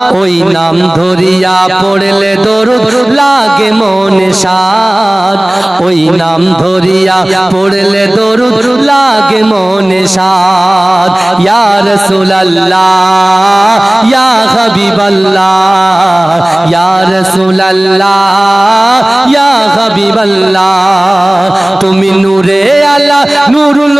ওই নাম ধরিয়া পড়লে দরুদ লাগে মনে সাদ ওই নাম ধরিয়া পড়লে দরুদ লাগে মনে সাদ ইয়া রাসূলুল্লাহ ইয়া হাবিবাল্লাহ ইয়া রাসূলুল্লাহ ইয়া হাবিবাল্লাহ। তুমি নূরে আলা নূরুল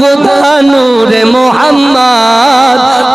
হুদা নূরে মুহাম্মদ।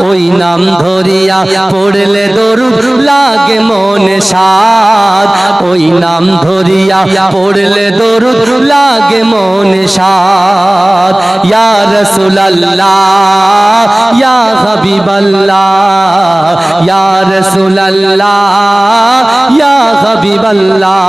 ওই নাম ধরিয়া, পড়লে দরুদ লাগে মনে সাদ ওই নাম ধরিয়া, পড়লে দরুদ লাগে মনে সাদ ইয়া রাসূলুল্লাহ, ইয়া হাবিবাল্লাহ, ইয়া রাসূলুল্লাহ, ইয়া হাবিবাল্লাহ।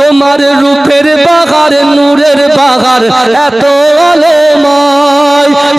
তোমার রূপের বাগার, নূরের বাগার, এত আলোময়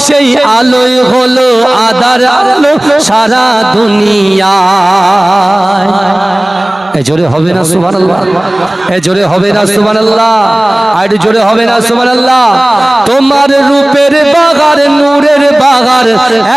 সেই আলোয় হলো আদার আলো সারা দুনিয়ায় এ জোরে হবে না, সুবহানাল্লাহ। এ জোরে হবে না, সুবহানাল্লাহ। আর জোরে হবে না, সুবহানাল্লাহ। তোমার রূপের বাগার, নূরের বাগার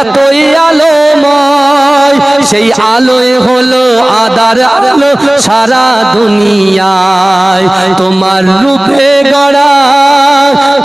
এতই আলোময়। সেই আলোয় হলো আদার আলো সারা দুনিয়ায়। তোমার রূপে গড়া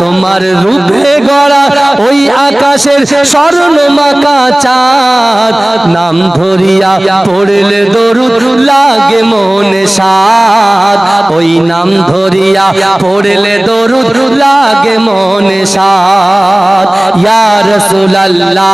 তোমার রূপে গড়া ওই আকাশের স্বর্ণ মাকা চাঁদ। নাম ধরিয়া পড়লে দরুদ লাগে মনে সাদ ওই নাম ধরিয়া পড়লে দরুদ লাগে মনে সাদ ইয়া রাসূলুল্লাহ,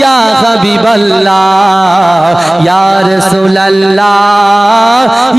ইয়া হাবিবাল্লাহ, ইয়া রাসূলুল্লাহ,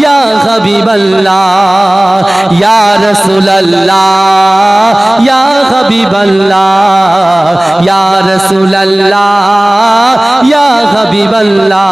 ইয়া হাবিবাল্লাহ, ইয়া রাসূলুল্লাহ, ইয়া হাবিবাল্লাহ, ইয়া রাসূলুল্লাহ, ইয়া হাবিবাল্লাহ।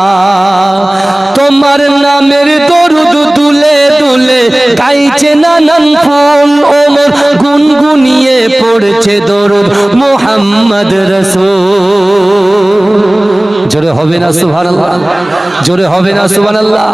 তোমার নামের দরুদ দুলে দুলে গাইছে নানান ফুল, ওমর গুনগুনিয়ে পড়ছে দরুদ মুহাম্মদ রাসূল। জোরে হবে না সুবহানাল্লাহ, জোরে হবে না সুবহানাল্লাহ।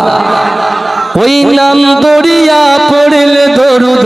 ওই নাম দরিয়া পড়লে দরুদ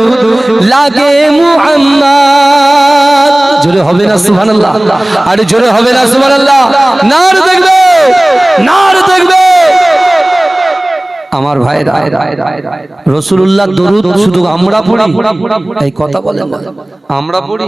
লাগে জোরে হবে না সুবহানাল্লাহ? আরে জোরে হবে না সুবহানাল্লাহ? নার দেখবে? নার দেখবে? আমার ভাই রসুল্লাহ দরুদ শুধু আমরা পড়ি? এই কথা বলে আমরা পড়ি?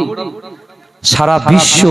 সারা বিশ্ব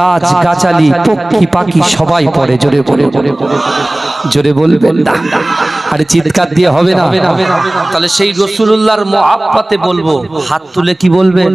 গাছ গাছালি, পক্ষী পাখি সবাই পড়ে, জোরে পড়ে জোরে বলবেন না। আরে চিৎকার দিয়ে হবে না। তাহলে সেই রসুল্লাহর মহাব্বাতে বলব। হাত তুলে কি বলবেন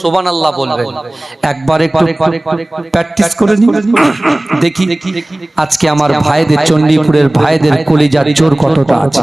সোবান আল্লাহ বলবেন একবার একটু প্র্যাকটিস করে নিন। দেখি আজকে আমার ভাইদের চণ্ডীপুরের ভাইদের কলিজার জোর কতটা আছে?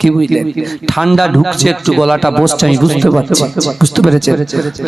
কি বুঝলেন? ঠান্ডা ঢুকছে একটু গলাটা বসছে আমি বুঝতে পারছি। বুঝতে পেরেছে।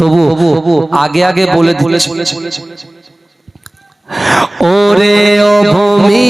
তবু আগে আগে বলে দিচ্ছি ওরে ও ভূমি।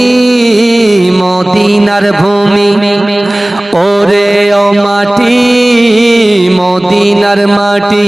মদিনার ভূমি। ওরে ও মাটি, মদিনার মাটি।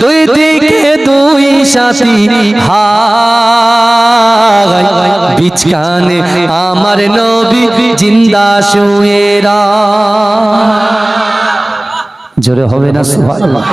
দুই দিকে দুই সাথী হাই বিচকানে আমার নবী জিন্দা শুয়েরা জোরে হবে না সুবহানাল্লাহ।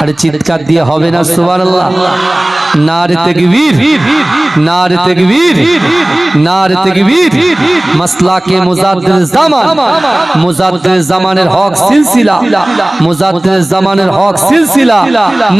আরে চিৎকার দিয়ে হবে না সুবহানাল্লাহ। নারে তাকবীর নারে তাকবীর নারে তাকবীর। মাসলাকে মুজাদ্দিদ জামান, মুজাদ্দিদ জামানের হক সিলসিলা, মুজাদ্দিদ জামানের হক সিলসিলা।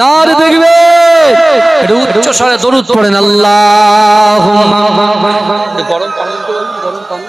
নারে তাকবীর। একটু উচ্চ স্বরে দরুদ পড়েন, আল্লাহুম্মা। গরম পানি গরম পানি।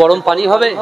গরম পানি হবে?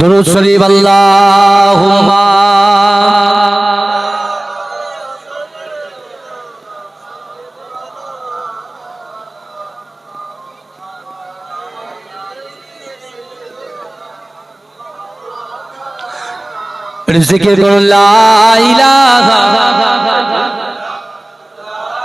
দরুদ শরীফ আল্লাহুম্মা।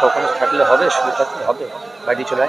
কখনো থাকলে হবে শুরু থাকলে হবে বাড়ি চলে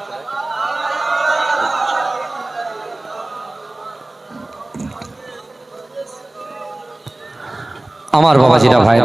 আমার বাবা যেটা ভাই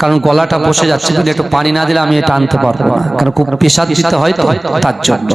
কারণ গলাটা বসে যাচ্ছে যদি একটু পানি না দিলে আমি এটা আনতে পারব না। কারণ খুব পেশাদ দিতে হয় তো তার জন্য।